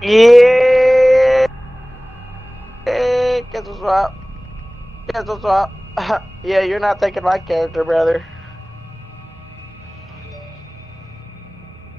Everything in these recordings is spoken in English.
Yeah. Hey, guess what's up? Guess what's up? yeah, you're not taking my character, brother.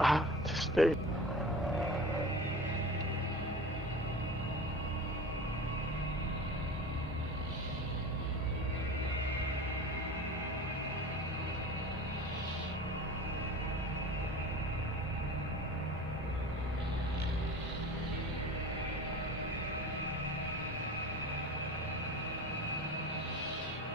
Ah, this dude.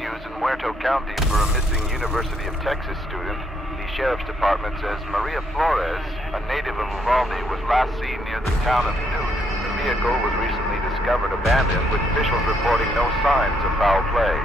Continues in Muerto County for a missing University of Texas student. The Sheriff's Department says Maria Flores, a native of Uvalde, was last seen near the town of Newt. The vehicle was recently discovered abandoned, with officials reporting no signs of foul play.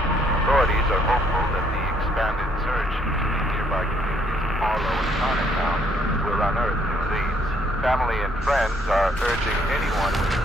Authorities are hopeful that the expanded search into the nearby communities of Harlow and Chinatown will unearth new leads. Family and friends are urging anyone with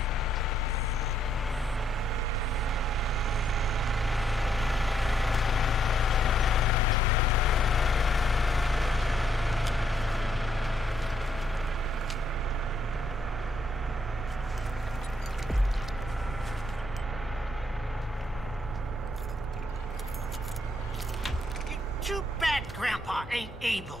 ain't able.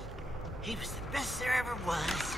He was the best there ever was.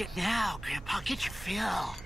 It now, Grandpa. Get your fill.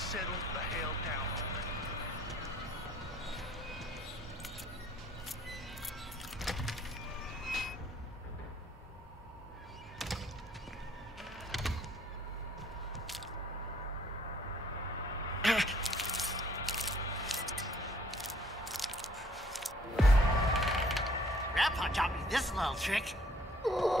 Taught me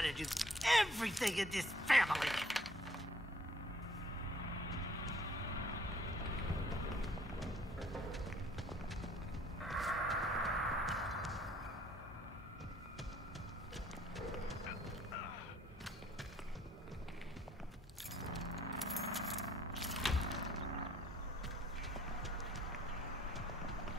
I gotta do everything in this family?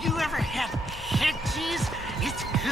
You ever had head cheese? It's good.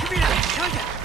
Come here, I'll show you.